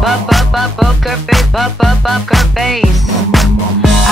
Pop, pop, pop, poker face, pop, pop, poker face.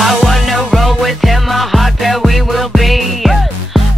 I wanna roll with him, a hot pair we will be.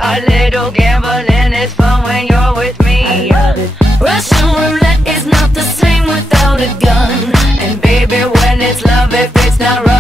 A little gambling is fun when you're with me. Russian roulette is not the same without a gun. And baby, when it's love, if it's not rough,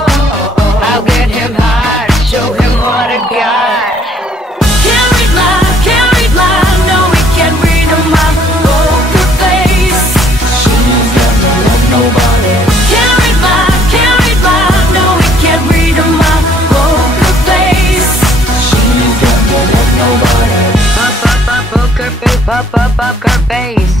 face, pop, pop, poker face.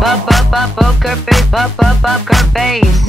Pop, pop, pop, poker face, pop, pop, poker face.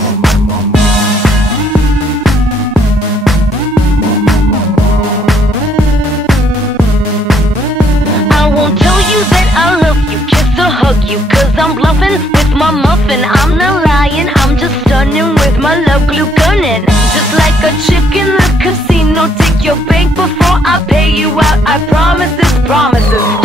I won't tell you that I love you, kiss or hug you, cause I'm bluffing with my muffin. I'm not lying, I'm just stunning with my love glue gunning. Just like a chick in the casino, take your bank before I pay you out. I promise this promises.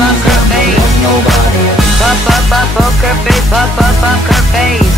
Poker face. Like nobody. Pop, pop, pop, poker face, pop, pop, poker face.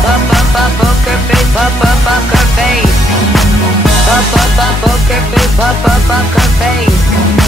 Pop, pop, pop, poker face, pop, pop, poker face. Pop, pop, pop, poker face, pop, pop, poker face.